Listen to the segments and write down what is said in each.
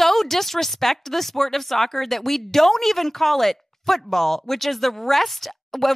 so disrespect the sport of soccer that we don't even call it football, which is the rest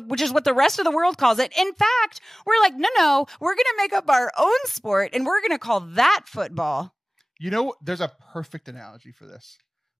which is what the rest of the world calls it. In fact, we're like, no, no, we're going to make up our own sport and we're going to call that football. You know, there's a perfect analogy for this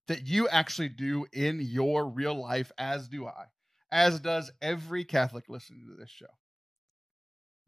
that you actually do in your real life, as do I, as does every Catholic listening to this show.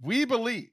We believe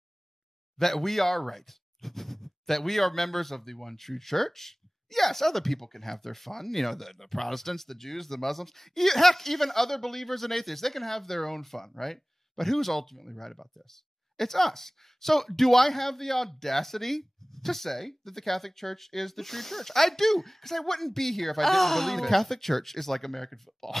that we are right, that we are members of the one true church, yes, other people can have their fun. You know, the, the Protestants, the Jews, the Muslims, e- heck, even other believers and atheists, they can have their own fun, right? But who's ultimately right about this? It's us. So, do I have the audacity to say that the Catholic Church is the true church? I do, because I wouldn't be here if I didn't Oh. believe the Catholic Church is like American football.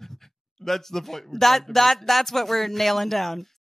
that's the point. we're That that that's what we're nailing down.